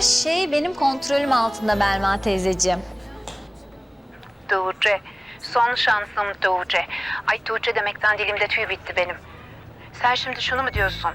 Her şey benim kontrolüm altında Belma teyzeciğim. Tuğçe. Son şansım Tuğçe. Ay Tuğçe demekten dilimde tüy bitti benim. Sen şimdi şunu mu diyorsun?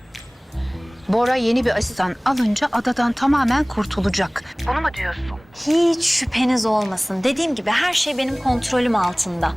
Bora yeni bir asistan alınca adadan tamamen kurtulacak. Bunu mu diyorsun? Hiç şüpheniz olmasın. Dediğim gibi her şey benim kontrolüm altında.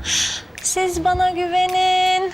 Siz bana güvenin.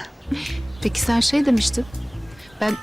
Peki sen şey demiştin. Ben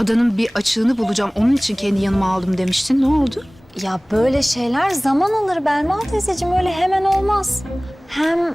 adanın bir açığını bulacağım. Onun için kendi yanıma aldım demiştin. Ne oldu? Ya böyle şeyler zaman alır Belma teyzeciğim. Öyle hemen olmaz. Hem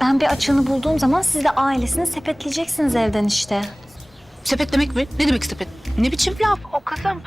ben bir açığını bulduğum zaman siz de ailesini sepetleyeceksiniz evden işte. Sepetlemek mi? Ne demek sepet? Ne biçim laf? O kızım.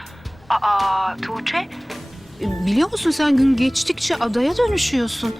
Aa Tuğçe. E, Biliyor musun sen gün geçtikçe adaya dönüşüyorsun.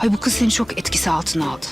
Ay bu kız seni çok etkisi altına aldı.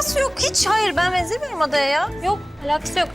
Alakası yok. Hiç hayır ben benzemiyorum adaya ya. Yok alakası yok.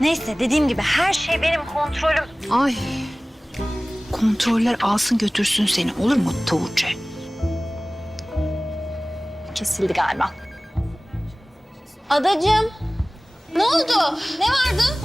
Neyse dediğim gibi her şey benim kontrolüm. Ay. Kontroller alsın götürsün seni olur mu Tuğçe? Kesildi galiba. Adacığım. Ne oldu? Ne vardı?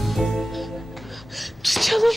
Canım.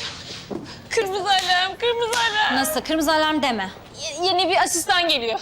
Kırmızı alarm, kırmızı alarm. Nasıl? Kırmızı alarm deme. Y- yeni bir asistan geliyor.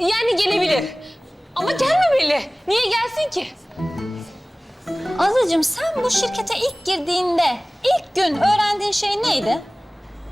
Yani gelebilir. Ama gelmemeli. Niye gelsin ki? Azacığım sen bu şirkete ilk girdiğinde ilk gün öğrendiğin şey neydi?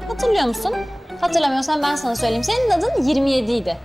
Hatırlıyor musun? Hatırlamıyorsan ben sana söyleyeyim. Senin adın 27 idi.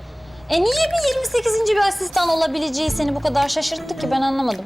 E niye bir 28. bir asistan olabileceği seni bu kadar şaşırttı ki ben anlamadım.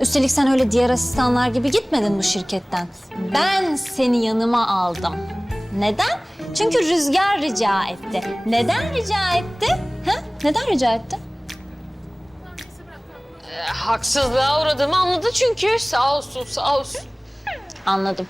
Üstelik sen öyle diğer asistanlar gibi gitmedin bu şirketten. Ben seni yanıma aldım. Neden? Çünkü Rüzgar rica etti. Neden rica etti? Neden rica etti? E, haksızlığa uğradığımı anladı çünkü. Sağ olsun, sağ olsun. Anladım.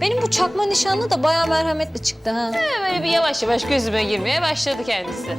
Benim bu çakma nişanlı da bayağı merhametli çıktı ha. E, Böyle bir yavaş yavaş gözüme girmeye başladı kendisi.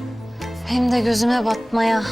Hem de gözüme batmaya.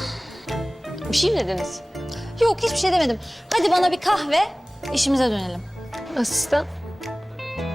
Bir şey mi dediniz? Yok hiçbir şey demedim. Hadi bana bir kahve, işimize dönelim. Asistan.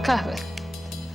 Kahve.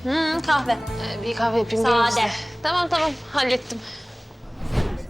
Hmm, kahve. E, bir kahve yapayım. Sade. Tamam tamam hallettim.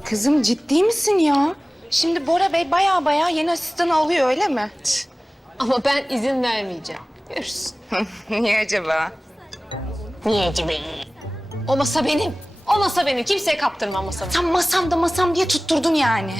Kızım ciddi misin ya? Şimdi Bora Bey baya baya yeni asistan alıyor öyle mi? Ama ben izin vermeyeceğim. Görürsün. Niye acaba? Niye acaba? O masa benim. O masa benim. Kimseye kaptırmam masamı. Sen masamda masam diye tutturdun yani.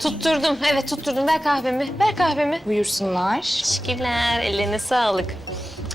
Tutturdum. Evet tutturdum. Ver kahvemi. Ver kahvemi. Buyursunlar. Teşekkürler. Ellerine sağlık.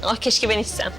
Ah keşke ben içsem.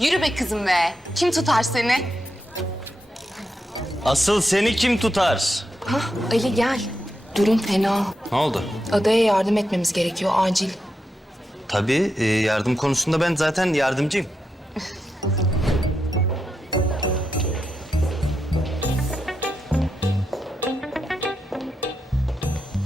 Yürü be kızım be. Kim tutar seni? Asıl seni kim tutar? Ali gel. Durum fena. Ne oldu? Adaya yardım etmemiz gerekiyor acil. Tabii e, yardım konusunda ben zaten yardımcıyım.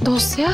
Dosya.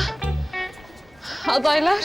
Adaylar.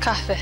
Kahve.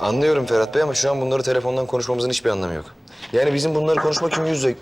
Anlıyorum Ferhat Bey ama şu an bunları telefondan konuşmamızın hiçbir anlamı yok. Yani bizim bunları konuşmak için yüz yüze,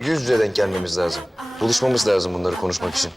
yüz yüze denk gelmemiz lazım. Buluşmamız lazım bunları konuşmak için.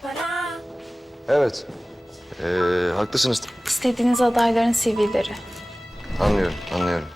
Evet. Ee, haklısınız. İstediğiniz adayların CV'leri. Anlıyorum, anlıyorum.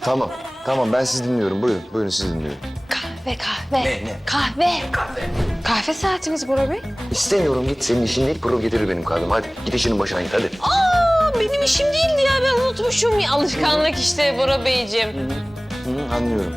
Tamam, tamam ben sizi dinliyorum. Buyurun, buyurun sizi dinliyorum. Kahve kahve. Ne ne? Kahve. Kahve. Kahve saatimiz Bora Bey. İstemiyorum git. Senin işin değil, kurum getirir benim kahvemi. Hadi git işinin başına git hadi. Aa benim işim değildi ya ben unutmuşum ya. Alışkanlık işte Bora Beyciğim. Hı, anlıyorum.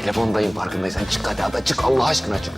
Telefondayım farkındaysan. Çık hadi hadi çık Allah aşkına çık.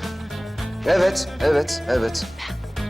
Evet, evet, evet.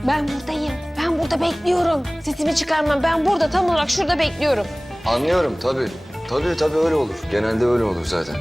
Ben buradayım. Ben burada bekliyorum. Sesimi çıkarmam. Ben burada tam olarak şurada bekliyorum. Anlıyorum tabii. Tabii tabii öyle olur. Genelde öyle olur zaten.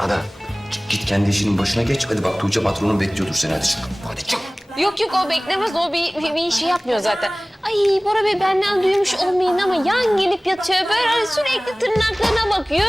Ada çık git kendi işinin başına geç. Hadi bak Tuğçe patronun bekliyordur seni hadi çık. Hadi çık. Yok yok o beklemez. O bir, bir, bir şey yapmıyor zaten. Ay Bora Bey benden duymuş olmayın ama yan gelip yatıyor. Böyle hani sürekli tırnaklarına bakıyor.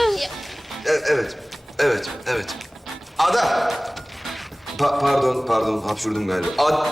E- evet, evet, evet. Ada! Pa- pardon, pardon hapşurdum galiba. Ad...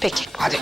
Peki. Hadi.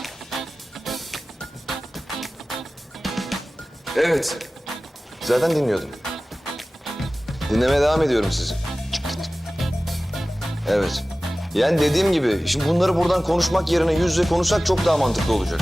Evet. Zaten dinliyordum. Dinlemeye devam ediyorum sizi. Evet. Yani dediğim gibi, şimdi bunları buradan konuşmak yerine yüz yüze konuşsak çok daha mantıklı olacak.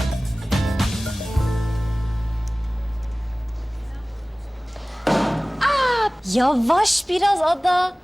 Yavaş biraz ada.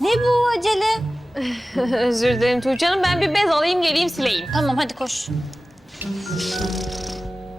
Ne bu acele? Özür dilerim Tuğçe Hanım. Ben bir bez alayım geleyim sileyim. Tamam hadi koş.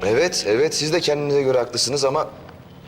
Evet, evet siz de kendinize göre haklısınız ama...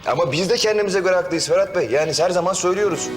Ama biz de kendimize göre haklıyız Ferhat Bey. Yani her zaman söylüyoruz.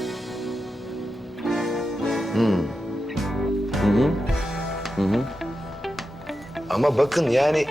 Ama bakın yani...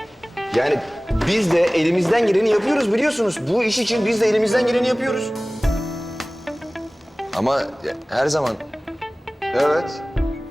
Yani biz de elimizden geleni yapıyoruz biliyorsunuz. Bu iş için biz de elimizden geleni yapıyoruz. Ama her zaman... Evet,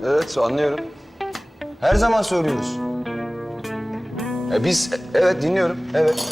evet anlıyorum. Her zaman söylüyoruz. E biz, evet dinliyorum, evet.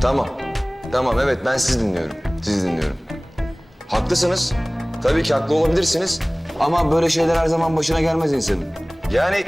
Tamam, tamam evet ben sizi dinliyorum, sizi dinliyorum. Haklısınız, tabii ki haklı olabilirsiniz. Ama böyle şeyler her zaman başına gelmez insanın. Yani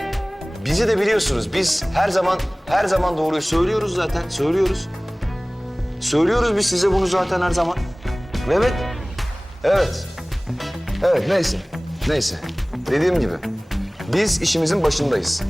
bizi de biliyorsunuz, biz her zaman, her zaman doğruyu söylüyoruz zaten, söylüyoruz. Söylüyoruz biz size bunu zaten her zaman. Evet, evet. Evet neyse. Neyse. Dediğim gibi biz işimizin başındayız.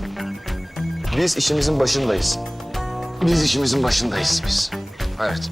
Biz işimizin başındayız. Biz işimizin başındayız biz. Evet.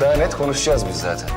Daha net konuşacağız biz zaten.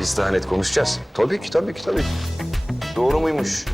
Biz daha net konuşacağız. Tabii ki, tabii ki, tabii ki. Doğru muymuş?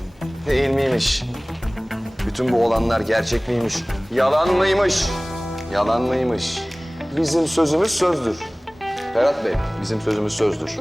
Değil miymiş? Bütün bu olanlar gerçek miymiş? Yalan mıymış? Yalan mıymış? Bizim sözümüz sözdür. Ferhat Bey, bizim sözümüz sözdür.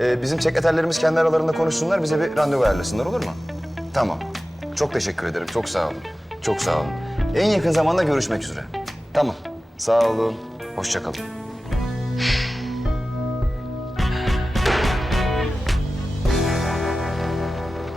Ee, bizim sekreterlerimiz kendi aralarında konuşsunlar, bize bir randevu ayarlasınlar olur mu? Tamam. Çok teşekkür ederim, çok sağ olun. Çok sağ olun. En yakın zamanda görüşmek üzere. Tamam. Sağ olun. Hoşça kalın.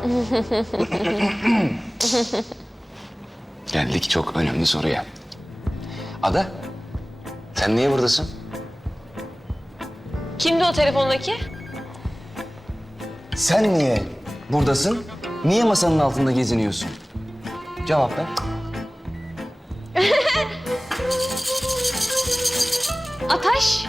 Geldik çok önemli soruya. Ada, sen niye buradasın? Kimdi o telefondaki? Sen niye buradasın? Niye masanın altında geziniyorsun? Cevap ver. Ataş.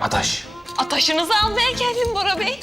Ataş. Ataşınızı almaya geldim Bora Bey.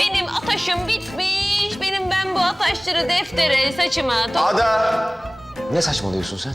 Benim ataşım bitmiş. Benim ben bu ataşları deftere, saçıma... to- Ada! Ne saçmalıyorsun sen?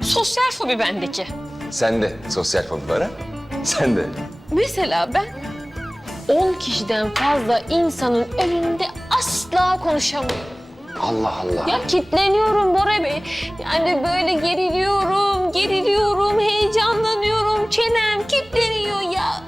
Sosyal fobi bendeki. Sen de sosyal fobi var ha? Sen de. Mesela ben 10 kişiden fazla insanın önünde asla konuşamıyorum. Allah Allah. Ya kitleniyorum Bora Bey. Yani böyle geriliyorum, geriliyorum, heyecanlanıyorum. Çenem kitleniyor ya.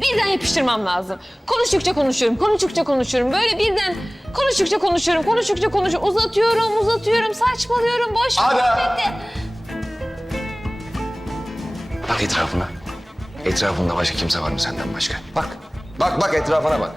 Birden yapıştırmam lazım. Konuştukça konuşuyorum, konuştukça konuşuyorum. Böyle birden konuştukça konuşuyorum, konuştukça konuşuyorum. Uzatıyorum, uzatıyorum, saçmalıyorum, boş Ada! muhabbeti. Bak etrafına. Etrafında başka kimse var mı senden başka? Bak. Bak bak etrafına bak.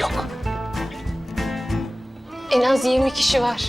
Yok. En az 20 kişi var.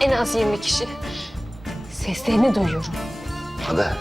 En az 20 kişi. Seslerini duyuyorum. Ada.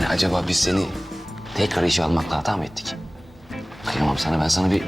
Yani acaba biz seni tekrar işe almakla hata mı ettik? Kıyamam sana. Ben sana bir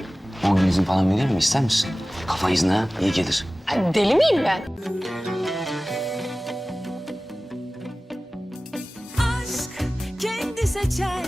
10 gün izin falan vereyim mi? İster misin? Kafa izni ha. iyi gelir. Ay, Deli miyim ben? aşk kendi seçer